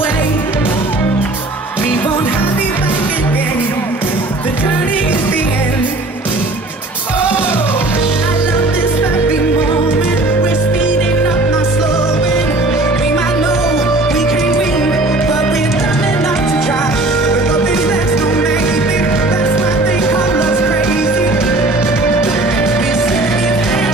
away.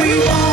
we want.